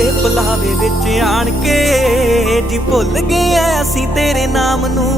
ਦੇ ਬੁਲਾਵੇ ਵਿੱਚ ਆਣ ਕੇ ਜੀ ਭੁੱਲ ਗਏ ਅਸੀਂ ਤੇਰੇ ਨਾਮ ਨੂੰ।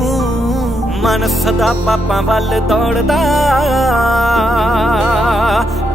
ਮਨ ਸਦਾ ਪਾਪਾਂ ਵੱਲ ਦੌੜਦਾ।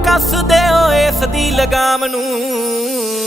ਕੱਸਦੇ ਹੋ ਇਸ ਦੀ ਲਗਾਮ ਨੂੰ।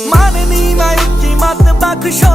ਮਨ ਨੀ ਮੈਂ ਉੱਚੀ ਮਤ ਬਖਸ਼ੋ।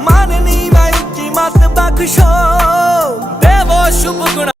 ਮਨ ਨੀ ਮੈਂ ਉੱਚੀ ਮਤ ਬਖਸ਼ੋ।